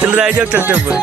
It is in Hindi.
चल रहा है जब चलते हुए